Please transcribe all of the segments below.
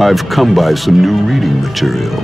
I've come by some new reading material.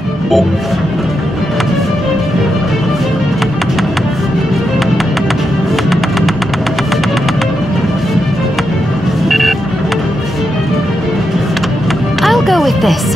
I'll go with this.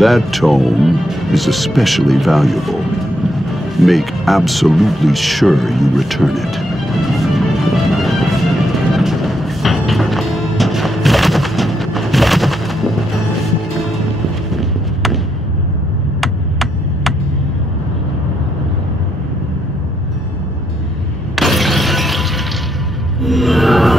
That tome is especially valuable. Make absolutely sure you return it.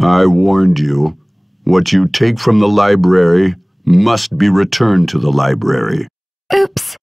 I warned you. What you take from the library must be returned to the library. Oops.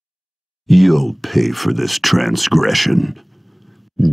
You'll pay for this transgression.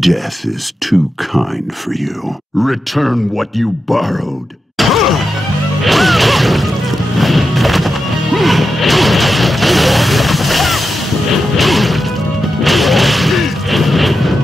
Death is too kind for you. Return what you borrowed.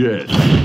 Dead.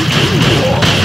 Viking War.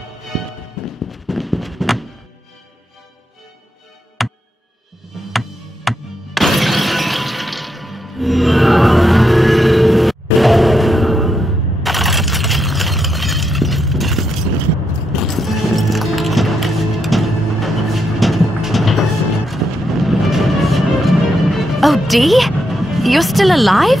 OD? You're still alive?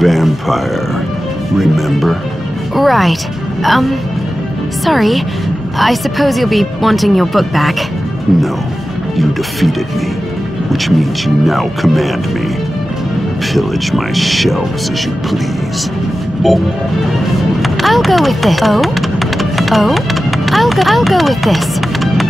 Vampire. Remember? Right. Um, sorry. I suppose you'll be wanting your book back. No. You defeated me, which means you now command me. Pillage my shelves as you please. I'll go with this. Oh? Oh? I'll go I'll go with this.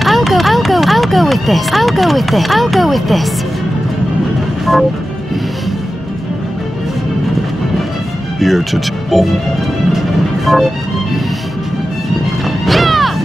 I'll go I'll go I'll go with this. I'll go with this. I'll go with this. Here to t-! Oh, yeah!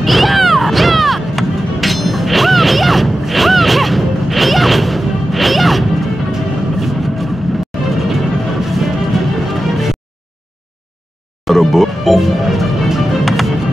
Yeah!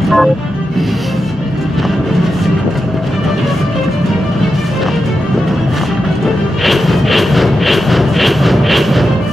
Yeah! Invert! Invert!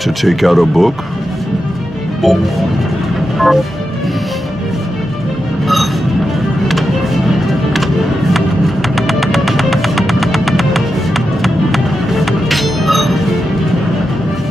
To take out a book?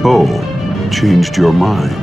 Oh, changed your mind.